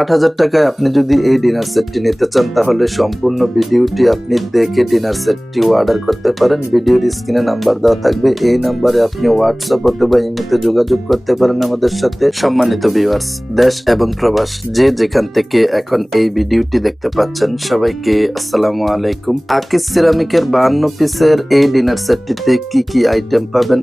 আট হাজার টাকায় আপনি যদি এই ডিনার সেটটি নিতে চান, তাহলে সম্পূর্ণ ভিডিওটি আপনি দেখে ডিনার সেটটি অর্ডার করতে পারেন। ভিডিওর স্ক্রিনে নাম্বার দেওয়া থাকবে। এই নাম্বারে আপনি হোয়াটসঅ্যাপ অথবা ইমেতে যোগাযোগ করতে পারেন আমাদের সাথে। সম্মানিত ভিউয়ার্স দেশ এবং প্রবাস, যে যেখান থেকে এখন এই ভিডিওটি দেখতে পাচ্ছেন, সবাইকে আসসালামু আলাইকুম। আকিস সিরামিকের বাহান্ন পিসের এই ডিনার সেটটিতে কি কি আইটেম পাবেন?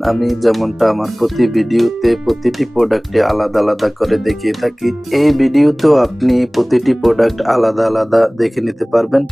আমি যেমনটা আমার প্রতি ভিডিওতে প্রতিটি প্রোডাক্টে আলাদা আলাদা করে দেখিয়ে থাকি। এই ভিডিওতেও আপনি প্রতিটি প্রোডাক্ট আলাদা আলাদা দেখে নিতে পারবেন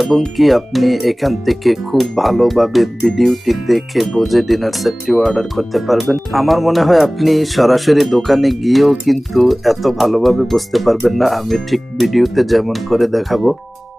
এবং কি আপনি এখান থেকে খুব ভালোভাবে ভিডিওটি দেখে বুঝে ডিনার সেটটি অর্ডার করতে পারবেন। আমার মনে হয় আপনি সরাসরি দোকানে গিয়েও কিন্তু এত ভালোভাবে বুঝতে পারবেন না। আমি ঠিক ভিডিওতে যেমন করে দেখাবো।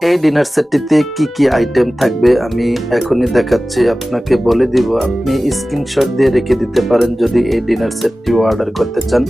এই ডিনার সেটটিতে কি কি আইটেম থাকবে আমি এখনই দেখাচ্ছি। আপনাকে বলে দিব, আপনি স্ক্রিনশট দিয়ে রেখে দিতে পারেন যদি এই ডিনার সেটটি অর্ডার করতে চান।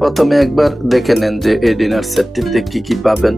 প্রথমে একবার দেখে নেন যে এই ডিনার সেটটিতে কি কি পাবেন।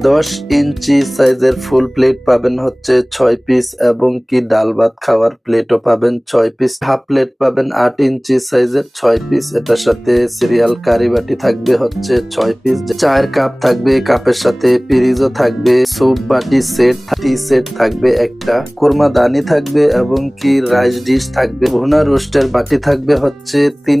দশ ইঞ্চি সাইজের ফুল প্লেট পাবেন হচ্ছে ছয় পিস এবং কি ডাল ভাত খাওয়ার প্লেটও পাবেন ছয় পিস। হাফ প্লেট পাবেন আট ইঞ্চি সাইজের ছয় পিস। এটার সাথে সিরিয়াল কারি বাটি থাকবে হচ্ছে ছয় পিস। চায়ের কাপ থাকবে, কাপের সাথে পিরিজও থাকবে, স্যুপ বাটি সেট, টি সেট থাকবে একটা। কোরমা দানি থাকবে এবং কি রাইস ডিশ থাকবে। ভুনা রোস্টের বাটি থাকবে হচ্ছে তিন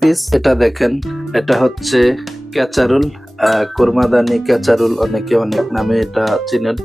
পিস। এটা দেখেন এটা হচ্ছে ক্যাচারুল কোরমাদানি ক্যাচারুল অনেকে অনেক নামে এটা চিনেন।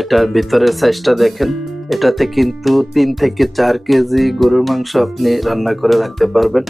এটার ভিতরের সাইজটা দেখেন। এটাতে কিন্তু তিন থেকে চার কেজি গরুর মাংস আপনি রান্না করে রাখতে পারবেন।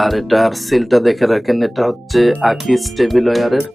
আর এটার সিলটা দেখে রাখেন, এটা হচ্ছে আকিস টেবিল ওয়ারের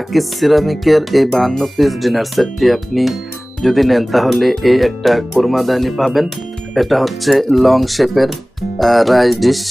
আকিস সিরামিকের এই বাহান্ন পিস ডিনার সেটটি আপনি যদি নেন, তাহলে এই একটা কোরমাদানি পাবেন। এটা হচ্ছে লং শেপের রাইস ডিশ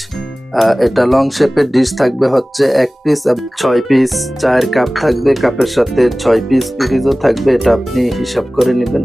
এটা লং শেপের ডিশ থাকবে হচ্ছে এক পিস ছয় পিস চায়ের কাপ থাকবে কাপের সাথে ছয় পিস পিরিজও থাকবে, এটা আপনি হিসাব করে নেবেন।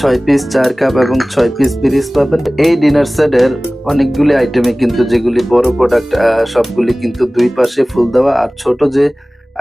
ছয় পিস চার কাপ এবং ছয় পিস পিরিজ পাবেন। এই ডিনার সেটের অনেকগুলি আইটেমে কিন্তু যেগুলি বড় প্রোডাক্ট সবগুলি কিন্তু দুই পাশে ফুল দেওয়া। আর ছোট যে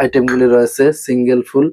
আইটেমগুলি রয়েছে সিঙ্গেল ফুল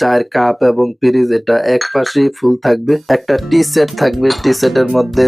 চার কাপ এবং পিরিজ এটা এক পাশেই ফুল থাকবে। একটা টি সেট থাকবে টি সেটের মধ্যে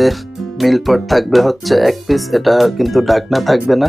মিল পট থাকবে হচ্ছে এক পিস এটা কিন্তু ডাকনা থাকবে না।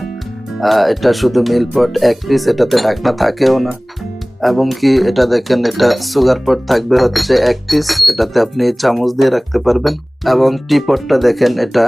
এটা শুধু মিল পট এক পিস এটাতে ডাকনা থাকেও না। এবং কি এটা দেখেন, এটা সুগার পট থাকবে হচ্ছে এক পিস এটাতে আপনি চামচ দিয়ে রাখতে পারবেন। এবং টি পটটা দেখেন, এটা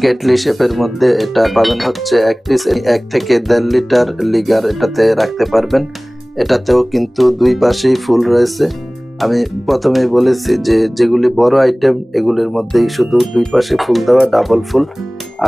কেটলি শেপের মধ্যে এটা পাবেন হচ্ছে এক পিস এক থেকে দেড় লিটার লিগার এটাতে রাখতে পারবেন। এটাতেও কিন্তু দুই পাশেই ফুল রয়েছে। আমি প্রথমেই বলেছি যে যেগুলি বড় আইটেম এগুলির মধ্যেই শুধু দুই পাশে ফুল দেওয়া ডাবল ফুল।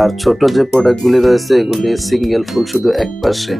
আর ছোট যে প্রোডাক্টগুলি রয়েছে, এগুলি সিঙ্গেল ফুল, শুধু এক পাশে।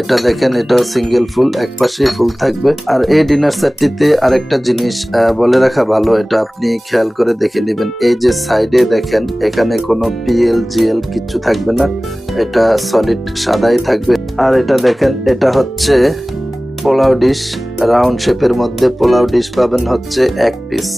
এটা দেখেন, এটাও সিঙ্গেল ফুল, এক পাশে ফুল থাকবে। আর এই ডিনার সেটটিতে আরেকটা জিনিস বলে রাখা ভালো, এটা আপনি খেয়াল করে দেখে নেবেন। এই যে সাইডে দেখেন, এখানে কোনো পিএল জিএল কিছু থাকবে না। এটা সলিড সাদাই থাকবে। আর এটা দেখেন, এটা হচ্ছে পোলাও ডিশ, রাউন্ড শেপের মধ্যে পোলাও ডিশ পাবেন হচ্ছে এক পিস।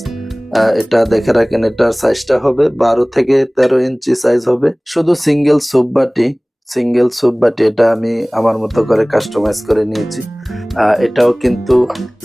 এটা দেখে রাখেন, এটার সাইজটা হবে বারো থেকে তেরো ইঞ্চি সাইজ হবে। শুধু সিঙ্গেল সুপ বাটি সিঙ্গেল সুপ বাটি এটা আমি আমার মতো করে কাস্টমাইজ করে নিয়েছি। এটাও কিন্তু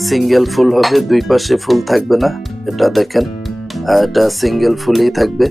সিঙ্গেল ফুল হবে, দুই পাশে ফুল থাকবে না, এটা দেখেন। এটা সিঙ্গেল ফুলই থাকবে।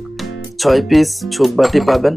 ছয় পিস সুপ বাটি পাবেন,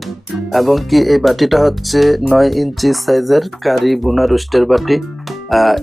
এবং কি এই বাটিটা হচ্ছে নয় ইঞ্চি সাইজের কারি বোনা রোস্টের বাটি।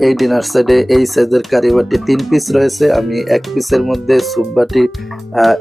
এই ডিনার সেটে এই সাইজের কারি বাটি তিন পিস রয়েছে, আমি এক পিসের মধ্যে সুপ বাটি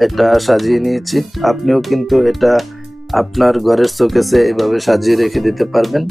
এটা সাজিয়ে নিয়েছি। আপনিও কিন্তু এটা আপনার ঘরের শোকেসে এভাবে সাজিয়ে রেখে দিতে পারবেন।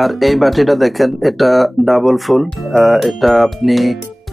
আর এই বাটিটা দেখেন, এটা ডাবল ফুল এটা আপনি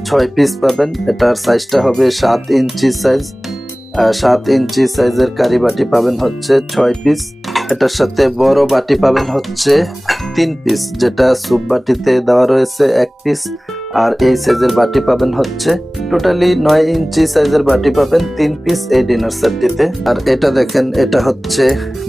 ছয় পিস পাবেন, এটার সাইজটা হবে সাত ইঞ্চি সাইজ সাত ইঞ্চি সাইজের কারি বাটি পাবেন হচ্ছে ছয় পিস। এটার সাথে বড় বাটি পাবেন হচ্ছে তিন পিস, যেটা সুপ বাটিতে দেওয়া রয়েছে এক পিস। আর এই সাইজের বাটি পাবেন হচ্ছে টোটালি নয় ইঞ্চি সাইজের বাটি পাবেন তিন পিস এই ডিনার সেটটিতে। আর এটা দেখেন, এটা হচ্ছে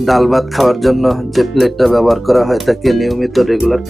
ডাল ভাত খাওয়ার জন্য যে প্লেটটা ব্যবহার করা হয় থাকে নিয়মিত রেগুলার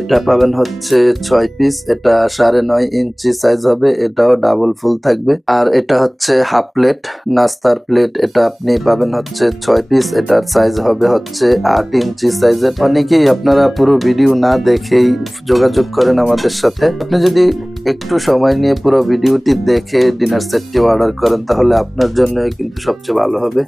এটা পাবেন হচ্ছে ছয় পিস এটা সাড়ে নয় ইঞ্চি সাইজ হবে, এটাও ডাবল ফুল থাকবে। আর এটা হচ্ছে হাফ প্লেট নাস্তার প্লেট এটা আপনি পাবেন হচ্ছে ছয় পিস এটার সাইজ হবে হচ্ছে আট ইঞ্চি সাইজের অনেকেই আপনারা পুরো ভিডিও না দেখেই যোগাযোগ করেন আমাদের সাথে। আপনি যদি একটু সময় নিয়ে পুরো ভিডিওটি দেখে ডিনার সেটটি অর্ডার করেন, তাহলে আপনার জন্য কিন্তু সবচেয়ে ভালো হবে।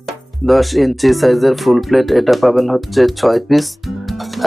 দশ ইঞ্চি সাইজের ফুল প্লেট এটা পাবেন হচ্ছে ছয় পিস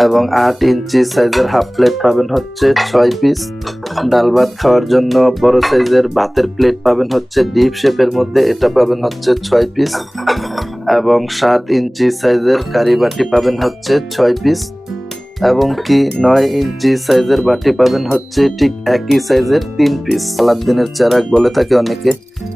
এবং আট ইঞ্চি সাইজের হাফ প্লেট পাবেন হচ্ছে ছয় পিস ডাল ভাত খাওয়ার জন্য বড় সাইজের ভাতের প্লেট পাবেন হচ্ছে ডিপ শেপের মধ্যে, এটা পাবেন হচ্ছে ছয় পিস এবং সাত ইঞ্চি সাইজের কারি বাটি পাবেন হচ্ছে ছয় পিস এবং কি নয় ইঞ্চি সাইজের বাটি পাবেন হচ্ছে ঠিক একই সাইজের তিন পিস আলাদ্দিনের চারাক বলে থাকে অনেকে।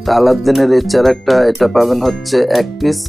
তা আলাদ্দিনের এই চারাকটা, এটা পাবেন হচ্ছে এক পিস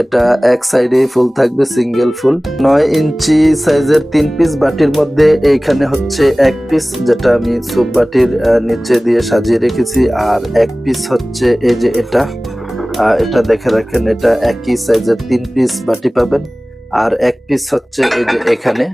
এটা এক সাইডে ফুল থাকবে, সিঙ্গেল ফুল। নয় ইঞ্চি সাইজের তিন পিস বাটির মধ্যে এইখানে হচ্ছে এক পিস যেটা আমি সুপ বাটির নিচে দিয়ে সাজিয়ে রেখেছি। আর এক পিস হচ্ছে এই যে এটা। এটা দেখে রাখেন, এটা একই সাইজের তিন পিস বাটি পাবেন। আর এক পিস হচ্ছে এই যে এখানে।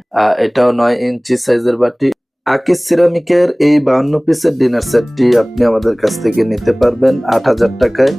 এটাও নয় ইঞ্চি সাইজের বাটি। আকিস সিরামিকের এই বাহান্ন পিসের ডিনার সেটটি আপনি আমাদের কাছ থেকে নিতে পারবেন আট হাজার টাকায়।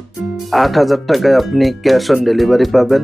আট হাজার টাকায় আপনি ক্যাশ অন ডেলিভারি পাবেন।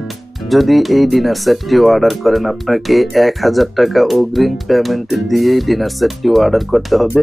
যদি এই ডিনার সেটটি অর্ডার করেন, আপনাকে এক হাজার টাকা অগ্রিম পেমেন্ট দিয়েই ডিনার সেটটি অর্ডার করতে হবে।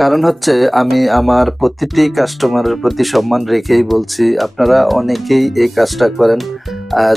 কারণ হচ্ছে আমি আমার প্রতিটি কাস্টমারের প্রতি সম্মান রেখেই বলছি, আপনারা অনেকেই এই কাজটা করেন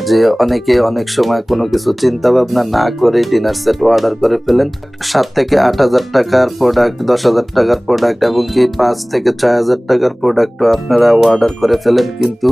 যে অনেকে অনেক সময় কোনো কিছু চিন্তা ভাবনা না করে ডিনার সেট অর্ডার করে ফেলেন। সাত থেকে আট হাজার টাকার প্রোডাক্ট দশ হাজার টাকার প্রোডাক্ট এবং কি পাঁচ থেকে ছয় হাজার টাকার প্রোডাক্টও আপনারা অর্ডার করে ফেলেন, কিন্তু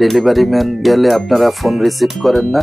ডেলিভারি ম্যান গেলে আপনারা ফোন রিসিভ করেন না।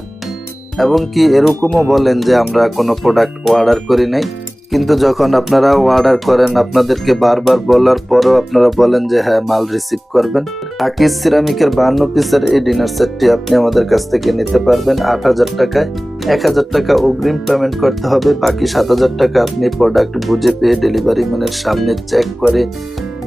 এবং কি এরকমও বলেন যে আমরা কোনো প্রোডাক্ট অর্ডার করি নাই। কিন্তু যখন আপনারা অর্ডার করেন, আপনাদেরকে বারবার বলার পরও আপনারা বলেন যে হ্যাঁ মাল রিসিভ করবেন। আকিস সিরামিকের বান্ন পিসের এই ডিনার সেটটি আপনি আমাদের কাছ থেকে নিতে পারবেন আট হাজার টাকায়। এক হাজার টাকা অগ্রিম পেমেন্ট করতে হবে। বাকি সাত হাজার টাকা আপনি প্রোডাক্ট বুঝে পেয়ে ডেলিভারি ম্যানের সামনে চেক করে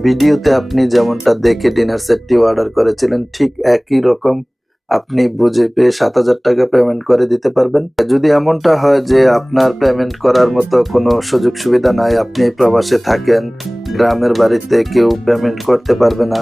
ভিডিওতে আপনি যেমনটা দেখে ডিনার সেটটি অর্ডার করেছিলেন, ঠিক একই রকম আপনি বুঝে পেয়ে সাত হাজার টাকা পেমেন্ট করে দিতে পারবেন। যদি এমনটা হয় যে আপনার পেমেন্ট করার মতো কোনো সুযোগ সুবিধা নাই, আপনি প্রবাসে থাকেন, গ্রামের বাড়িতে কেউ পেমেন্ট করতে পারবে না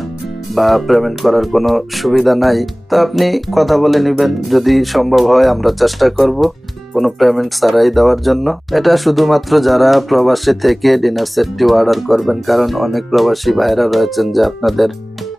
বা পেমেন্ট করার কোনো সুবিধা নাই, তো আপনি কথা বলে নেবেন। যদি সম্ভব হয়, আমরা চেষ্টা করব কোনো পেমেন্ট ছাড়াই দেওয়ার জন্য। এটা শুধুমাত্র যারা প্রবাসী থেকে ডিনার সেটটি অর্ডার করবেন, কারণ অনেক প্রবাসী ভাইরা রয়েছেন যে আপনাদের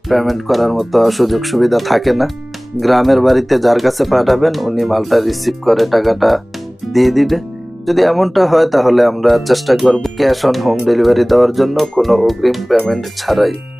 পেমেন্ট করার মতো সুযোগ সুবিধা থাকে না। গ্রামের বাড়িতে যার কাছে পাঠাবেন, উনি মালটা রিসিভ করে টাকাটা দিয়ে দিবে। যদি এমনটা হয়, তাহলে আমরা চেষ্টা করব ক্যাশ অন হোম ডেলিভারি দেওয়ার জন্য কোনো অগ্রিম পেমেন্ট ছাড়াই।